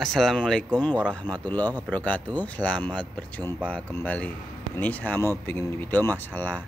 Assalamualaikum warahmatullahi wabarakatuh. Selamat berjumpa kembali. Ini saya mau bikin video masalah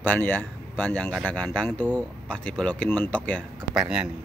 ban ya. Ban yang kadang-kadang itu pas dibolokin mentok ya Kepernya nih.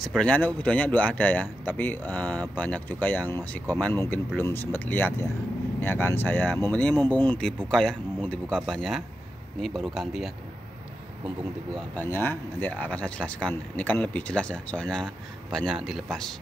Sebenarnya itu videonya udah ada ya Tapi uh, banyak juga yang masih komen Mungkin belum sempat lihat ya. Ini akan saya Ini mumpung dibuka ya Mumpung dibuka banyak Ini baru ganti ya. Mumpung dibuka banyak Nanti akan saya jelaskan. Ini kan lebih jelas ya Soalnya banyak dilepas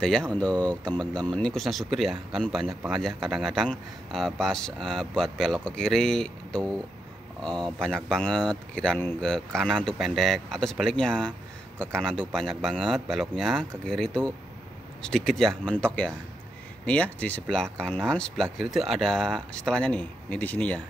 itu ya untuk teman-teman. Ini khususnya supir ya kan banyak banget ya. Kadang-kadang uh, pas uh, buat belok ke kiri itu uh, banyak banget. Kiran ke kanan tuh pendek. Atau sebaliknya ke kanan tuh banyak banget. Beloknya ke kiri tuh sedikit ya mentok ya. Ini ya di sebelah kanan sebelah kiri itu ada setelahnya nih. Ini di sini ya.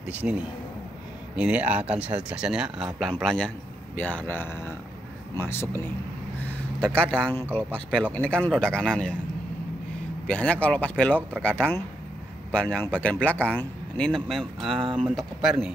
Di sini nih. Ini akan saya jelaskan ya pelan-pelan ya biar uh, masuk nih terkadang kalau pas belok ini kan roda kanan ya. Biasanya kalau pas belok terkadang ban yang bagian belakang ini uh, mentok keper nih.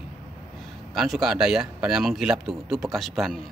Kan suka ada ya ban yang menggilap tuh itu bekas ban ya.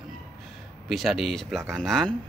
Bisa di sebelah kanan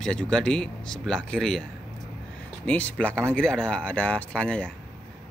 bisa juga di sebelah kiri ya. Ini sebelah kanan kiri ada ada setelahnya ya.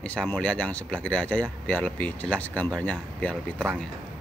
Ini saya mau lihat yang sebelah kiri aja ya biar lebih jelas gambarnya biar lebih terang ya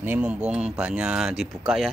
ini mumpung banyak dibuka ya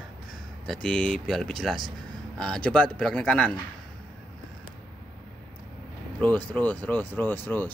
jadi biar lebih jelas. Uh, coba belakang kanan. Terus terus terus terus terus.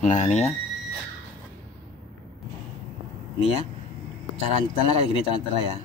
Nah, ini ya. Ini ya. Cara nyetelnya kayak gini cara nyetelnya ya.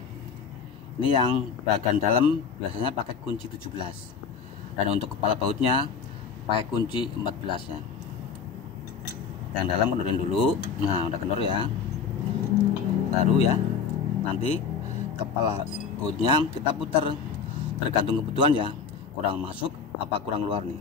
Ini yang bagian dalam biasanya pakai kunci 17 dan untuk kepala bautnya pakai kunci 14 ya yang dalam kendorin dulu. Nah udah kendor ya. Baru ya. Nanti kepala bautnya kita putar. Tergantung kebutuhan ya. Kurang masuk apa kurang luar nih?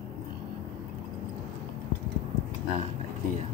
Nah ini ya.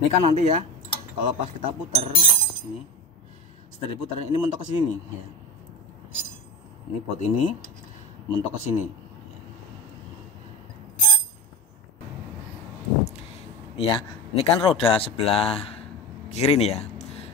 Ini kan nanti ya. Kalau pas kita putar ini. Setelah diputar ini mentok ke sini nih ya. Ini pot ini mentok ke sini ya ini kan roda sebelah kiri nih ya.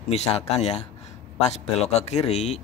Misalkan ya pas belok ke kiri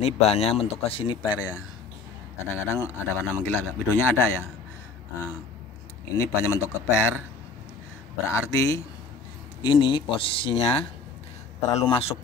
ini banyak mentok ke sini per ya. Kadang-kadang ada warna mengkilat videonya ada ya. Nah, ini banyak mentok ke per. Berarti ini posisinya terlalu masuk.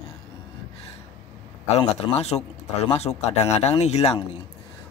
Ya. kalau nggak termasuk terlalu masuk kadang-kadang nih hilang nih.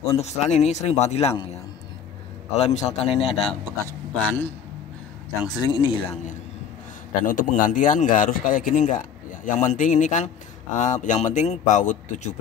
Untuk setelah ini sering banget hilang ya. Kalau misalkan ini ada bekas ban yang sering ini hilang ya. Dan untuk penggantian nggak harus kayak gini nggak. Ya. yang penting ini kan uh, yang penting baut 17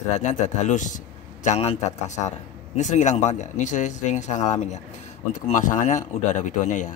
geratnya dat halus jangan dat kasar. Ini sering hilang banget ya. Ini sering saya ngalamin ya. Untuk pemasangannya udah ada videonya ya.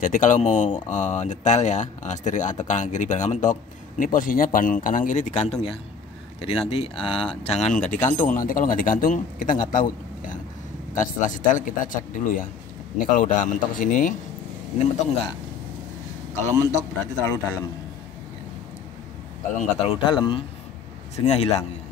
Jadi kalau mau uh, nyetel ya uh, setir atau kanan kiri biar mentok ini posisinya ban kanan kiri digantung ya. Jadi nanti uh, jangan nggak digantung. Nanti kalau nggak digantung kita nggak tahu ya. Kan setelah setel kita cek dulu ya ini kalau udah mentok sini ini mentok enggak kalau mentok berarti terlalu dalam. Kalau enggak terlalu dalam sininya hilang ya.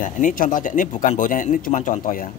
ya ini contoh aja. Ini bukan baunya ini cuma contoh ya.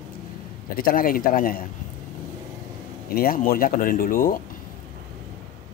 Jadi caranya kayak gini caranya ya. Ini ya murnya kendorin dulu.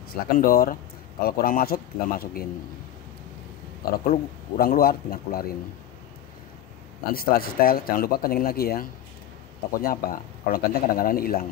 Setelah kendor kalau kurang masuk tinggal masukin. Kalau kurang keluar tinggal keluarin. Nanti setelah setel jangan lupa kencengin lagi ya takutnya apa? Kalau kencang kadang-kadang hilang.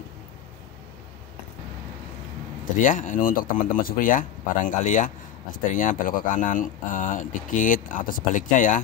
Jadi ya ini untuk teman-teman supir ya barangkali ya setirnya belok ke kanan uh, dikit atau sebaliknya ya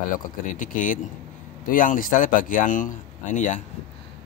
belok ke kiri dikit. Itu yang di setel bagian nah ini ya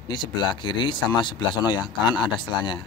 ini sebelah kiri sama sebelah sono ya kanan ada setelahnya.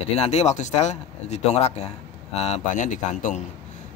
Jadi nanti waktu setel didongkrak ya uh, banyak digantung.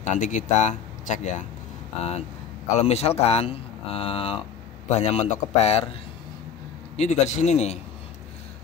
Nanti kita cek ya uh, kalau misalkan banyak mentok keper ini juga di sini nih.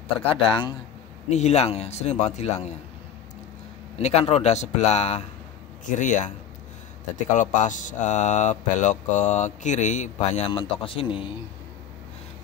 Terkadang ini hilang ya sering banget hilang ya. Ini kan roda sebelah kiri ya. Jadi kalau pas e, belok ke kiri banyak mentok ke sini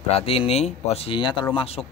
berarti ini posisinya terlalu masuk.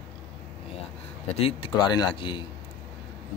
Ya jadi dikeluarin lagi.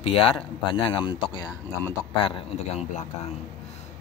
Biar banyak nggak mentok ya nggak mentok per untuk yang belakang.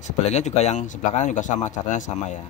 Sebaliknya juga yang sebelah kanan juga sama caranya sama ya.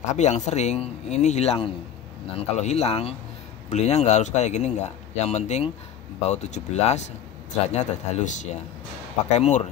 Tapi yang sering ini hilang nih dan kalau hilang belinya nggak harus kayak gini nggak. Yang penting baut 17 derajatnya derajat halus ya. Pakai mur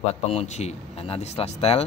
buat pengunci. Nah, nanti setelah setel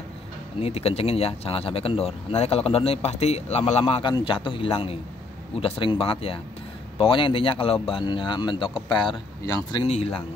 ini dikencengin ya jangan sampai kendor. Nanti kalau kendor ini pasti lama-lama akan jatuh hilang nih. Udah sering banget ya. Pokoknya intinya kalau bannya mentok keper yang sering nih hilang.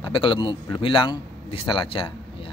Tapi kalau belum hilang di setel aja ya.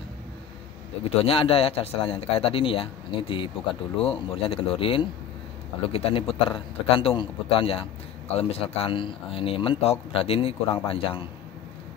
Videonya ada ya cara setelahnya kayak tadi nih ya ini dibuka dulu murnya dikendorin lalu kita ini putar tergantung kebutuhan ya kalau misalkan eh, ini mentok berarti ini kurang panjang.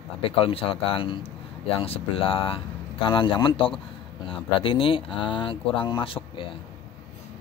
Tapi kalau misalkan yang sebelah kanan yang mentok nah berarti ini uh, kurang masuk ya.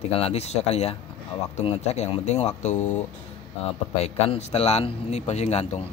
Tinggal nanti sesuaikan ya. Waktu ngecek yang penting waktu uh, perbaikan setelan ini pasti gantung.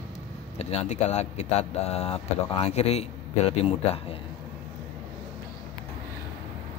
Jadi nanti kalau kita uh, belok kanan kiri biar lebih mudah ya.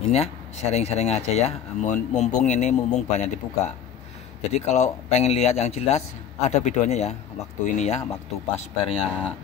Ini ya sharing-sharing aja ya. Mumpung ini mumpung banyak dibuka. Jadi kalau pengen lihat yang jelas ada videonya ya. Waktu ini ya waktu pas pernya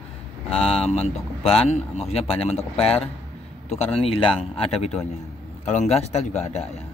uh, mentok ban maksudnya banyak mentok per itu karena ini hilang ada videonya. Kalau enggak setel juga ada ya.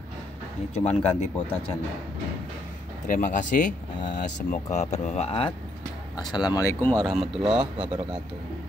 Ini cuman ganti bot aja nih. Terima kasih uh, semoga bermanfaat. Assalamualaikum warahmatullahi wabarakatuh